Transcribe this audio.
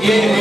Yeah.